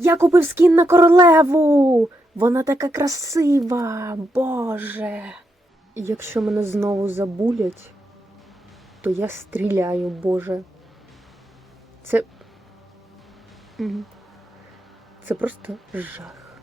Я купив скін на королеву. Вона така красива, Боже. Якщо мене знову забулять, то я стріляю, Боже. Це. Це просто жах.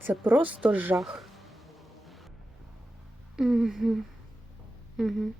Це просто жах. Угу. Угу.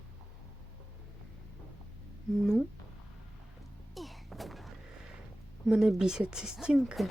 Ну. Мене бісять ці стінки.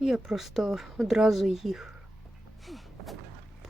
Я просто одразу їх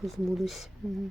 позбудусь. Мгм.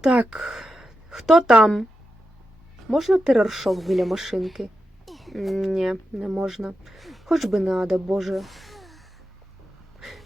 Так, хто там? Можна тероршок біля машинки? Ні, не можна. Хоч би не Ада, Боже.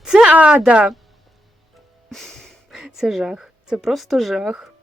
Це Ада! Це жах. Це просто жах.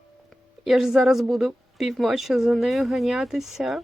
Я ж зараз буду півмача за нею ганятися.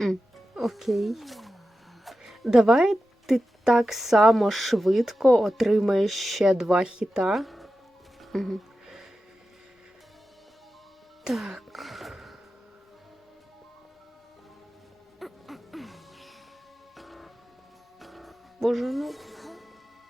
М, Окей. Давай ти так само швидко отримаєш ще два хіта. Угу. Так. Боже, ну.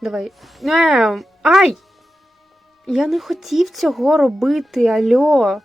Давай. Не, ай! Я не хотів цього робити, альо.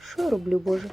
Що я роблю, Боже?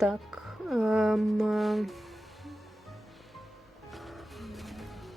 Так. Ем...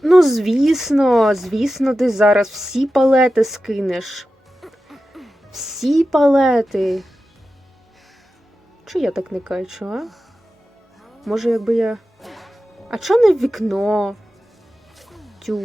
Ну, звісно, звісно, ти зараз всі палети скинеш. Всі палети. Чи я так не качу, а? Може, якби я. А чого не в вікно? Тю.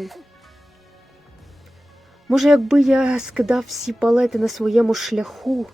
Може, якби я скидав всі палети на своєму шляху,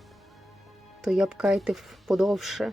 то я б кайтив подовше.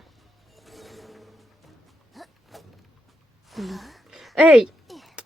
Ей!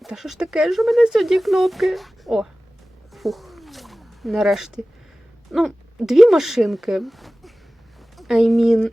Та що ж таке? Що в мене сьогодні кнопки? О, фух. Нарешті. Ну, дві машинки. I mean...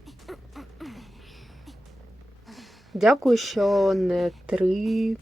Дякую, що не три.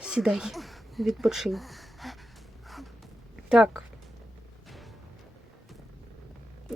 Сідай, відпочинь. Так.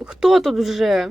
Хто тут вже?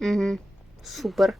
Угу. Супер.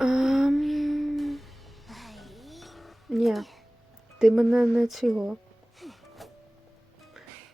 Ем... Ні, ти мене не цього.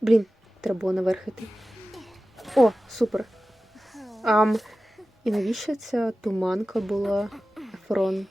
Блін, треба було наверх іти. О, супер. Ам, і навіщо ця туманка була Ефрон?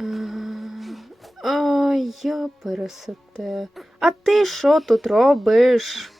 Ем, А, я пересете. А ти що тут робиш?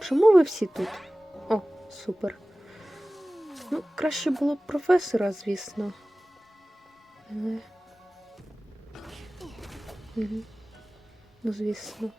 Чому ви всі тут? Супер. Ну, краще було б професора, звісно. Але... Угу. Ну, звісно.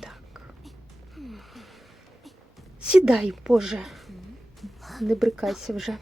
Так. Сідай, Боже. Не брикайся вже.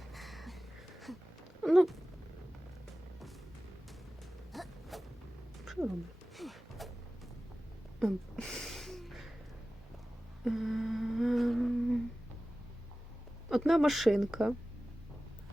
Одна машинка.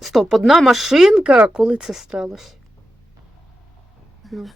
Стоп, одна машинка? Коли це сталося? Ну.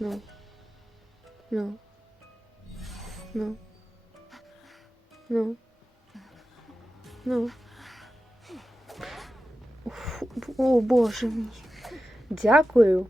Ну. Ну. Ну. Ну. Ну. О, боже мій. Дякую.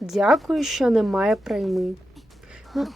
Дякую, що немає прайми. Ну,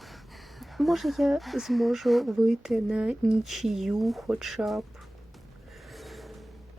може, я зможу вийти на нічию хоча б.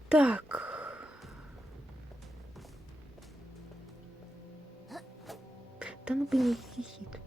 Так. Та ну блін, який хід.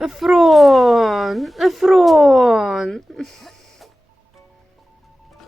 Ефрон! Ефрон!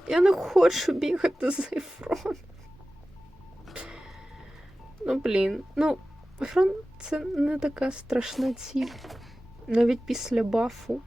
Я не хочу бігати за Ефрон. Ну, блін. Ну, Ефрон це не така страшна ціль. Навіть після бафу.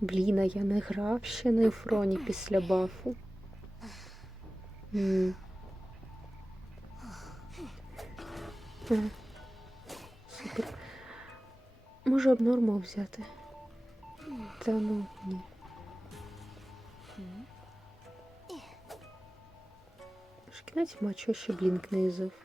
Блін, а я не грав ще на Ефроні після бафу. М. Е, Супер. Може обнормал взяти? Та ну ні. ж кінець матчу ще блінк не.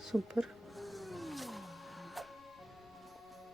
Супер.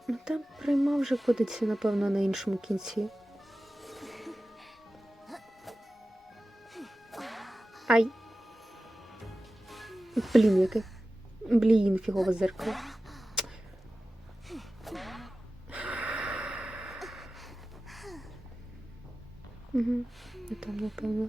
Ну там прийма вже кодиться, напевно, на іншому кінці. Ай. Блін, яке. Блін, фігове зеркало. Угу. Там, напевно.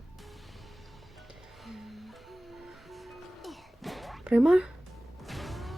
Прийма?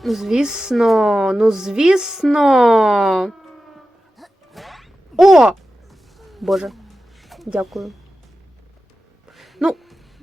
Ну, звісно, ну звісно. О! Боже, дякую. Ну,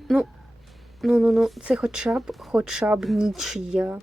ну, ну, ну, ну, це хоча б, хоча б нічия.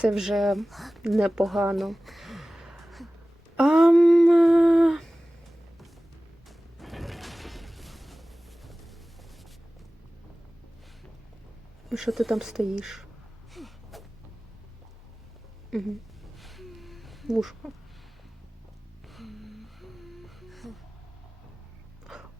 Це вже непогано. Ам... Що ти там стоїш? Угу. Вушко.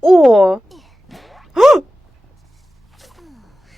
О! А!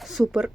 Супер.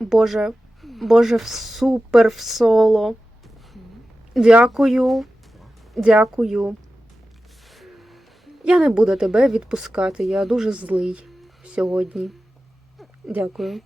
Боже. Боже, супер в соло. Дякую. Дякую. Я не буду тебе відпускати. Я дуже злий сьогодні. Дякую.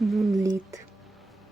Мунліт.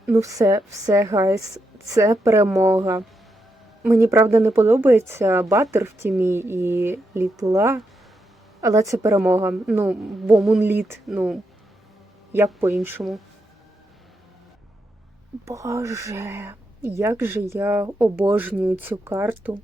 Ну, все, все, гайс, це перемога. Мені правда не подобається Батер в тімі і Літла, але це перемога. Ну, бо Мунліт, ну, як по-іншому. Боже, як же я обожнюю цю карту.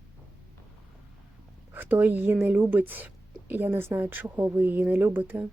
Хто її не любить, я не знаю, чого ви її не любите.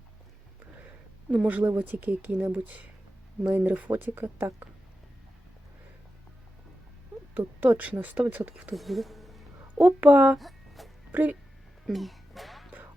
Ну, можливо, тільки який-небудь мейн Фотіка, так. Тут точно 100% хтось буде. Опа! Привіт.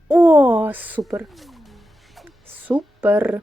О, супер. Супер.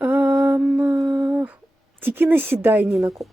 Ем, е, тільки не сідай ні на кого.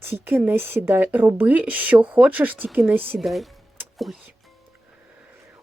Тільки не сідай. Роби, що хочеш, тільки не сідай. Ой.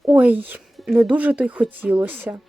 Ой, не дуже то й хотілося.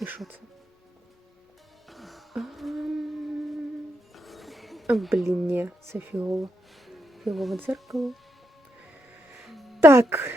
І що це? Блін, ні, це фігово. Фігове дзеркало. Так.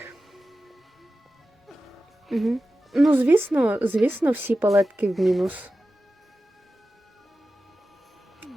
Угу. Ну, звісно, звісно, всі палетки в мінус.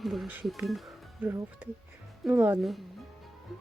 Боже, ще й пінг жовтий. Ну ладно.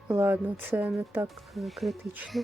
Ладно, це не так критично.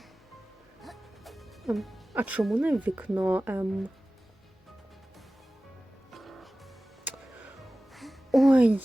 А чому не вікно? Ем... Ой.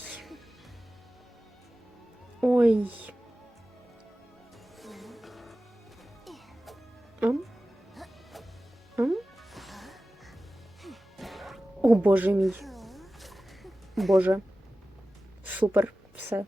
Ой. Ам? Ам? О, боже мій. Боже. Супер, все.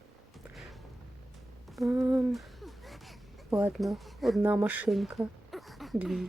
Ам, ладно, одна машинка. Дві.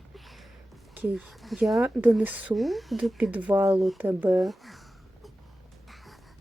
Окей. Я донесу до підвалу тебе.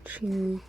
Чи ні?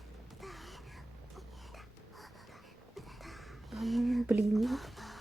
Блін.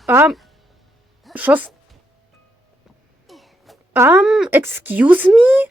А. С... Ам, excuse me?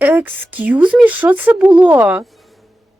Excuse me, що це було?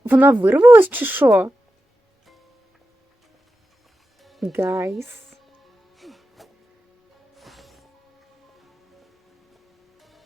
Вона вирвалась чи що? Гайс.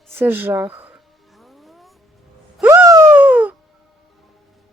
Це жах.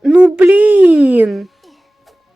Ну блін.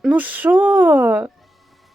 Ну що?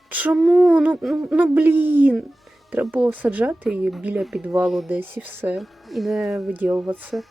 Чому? Ну, ну, ну блін. Треба було саджати її біля підвалу десь і все. І не виділуватися.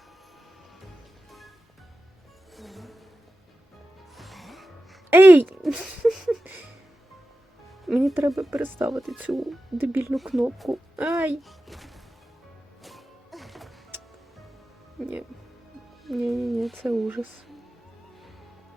Ей! Мені треба переставити цю дебільну кнопку. Ай! Ні. Ні, ні, ні, це ужас.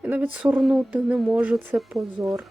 Я навіть сурнути не можу, це позор.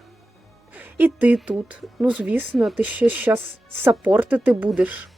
І ти тут. Ну, звісно, ти ще щас сапортити будеш.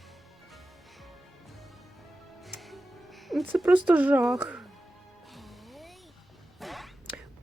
Ну, Це просто жах.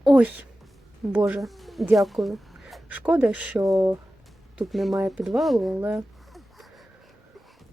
Ой, Боже, дякую. Шкода, що тут немає підвалу, але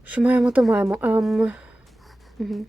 що маємо, то маємо. Ем... Угу.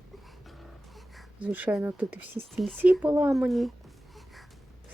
Звичайно, тут і всі стільці поламані.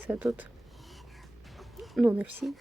Все тут. Ну, не всі.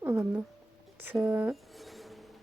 Ладно, це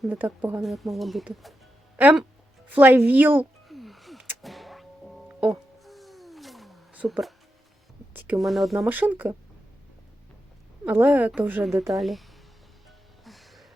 не так погано, як могло бути. Ем, флайвіл. О, супер. Тільки в мене одна машинка. Але то вже деталі.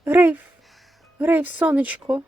Грейв. Грейв, сонечко.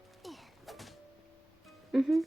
Угу.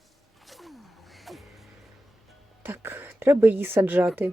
Так, треба її саджати.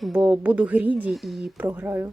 Бо буду гріді і програю.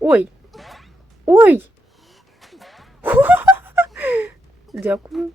Ой! Ой! Дякую.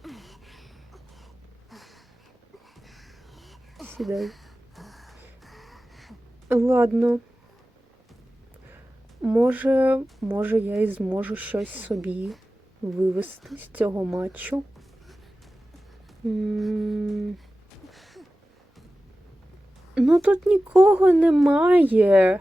Сідай. Ладно. Може, може, я і зможу щось собі вивести з цього матчу. Ну тут нікого немає.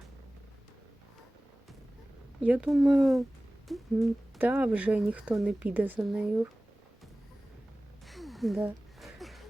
Я думаю, та вже ніхто не піде за нею. Да.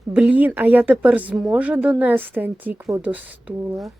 Блін, а я тепер зможу донести Антікву до стула?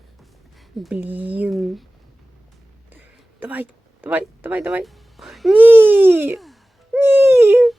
Блін. Давай, давай, давай, давай. Ні! Ні!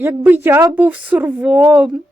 Якби я був сурвом.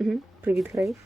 Угу. Привіт, Грейв.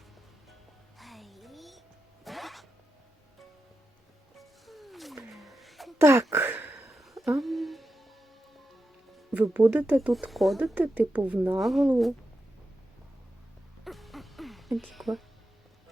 Так. Ам, Ви будете тут кодити, типу, в наголу. Антиква.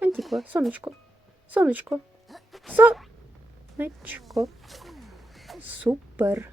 Антиква, сонечко. Сонечко. Сонечко. Супер.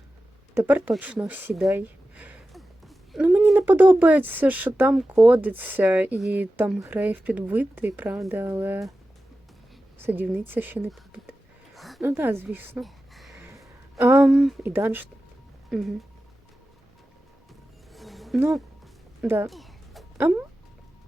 Тепер точно сідай. Не подобається, що там кодиться і там грейв підбитий, правда, але садівниця ще не підбита. Ну так, да, звісно. Um, і данж. Угу. Ну, да. Ам,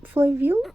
флайвіл?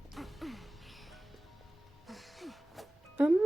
Ам,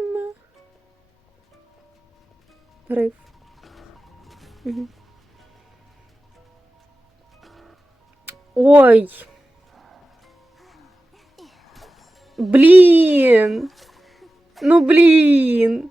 рейв. Угу. Ой. Блін. Ну, блін.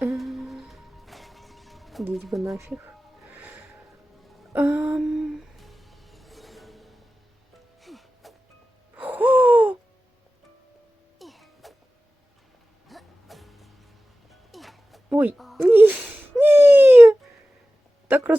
Ем, Ідіть ви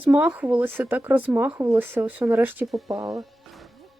розмахувалося, так розмахувалося, ось нарешті попала.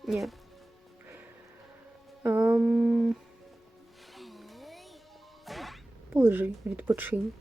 Ні. Ем... Полежи, відпочинь.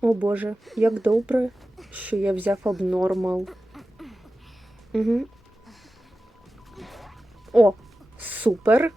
О Боже, як добре, що я взяв абнормал. Угу. О, супер.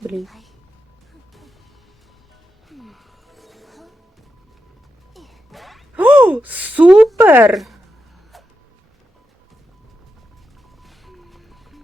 Блін.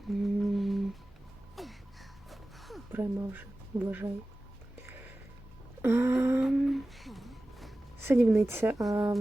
М, Прямо вже вважай. Ем, Садівниця, а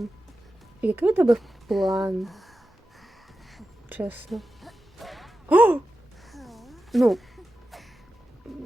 який у тебе план? Чесно. О! Ну,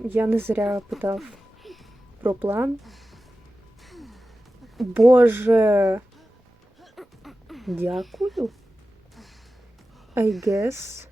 я не зря питав про план. Боже. Дякую. I guess.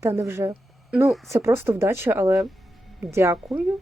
Та невже. Ну, це просто вдача, але дякую.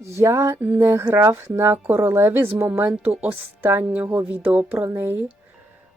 Я не грав на королеві з моменту останнього відео про неї.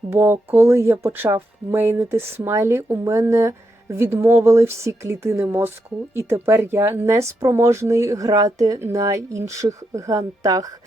Бо коли я почав мейнити смайлі, у мене відмовили всі клітини мозку, і тепер я не спроможний грати на інших гантах.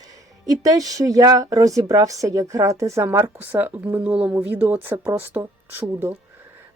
І те, що я розібрався, як грати за Маркуса в минулому відео, це просто чудо.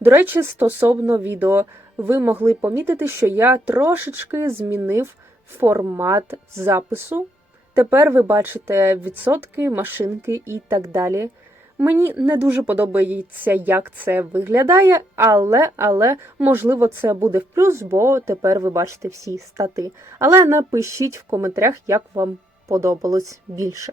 До речі, стосовно відео ви могли помітити, що я трошечки змінив формат запису. Тепер ви бачите відсотки, машинки і так далі. Мені не дуже подобається, як це виглядає, але, але можливо це буде в плюс, бо тепер ви бачите всі стати. Але напишіть в коментарях, як вам подобалось більше.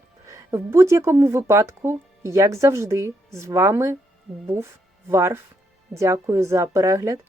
В будь-якому випадку, як завжди, з вами був Варф. Дякую за перегляд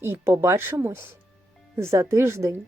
і побачимось за тиждень.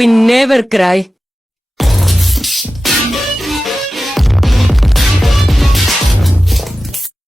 We never cry.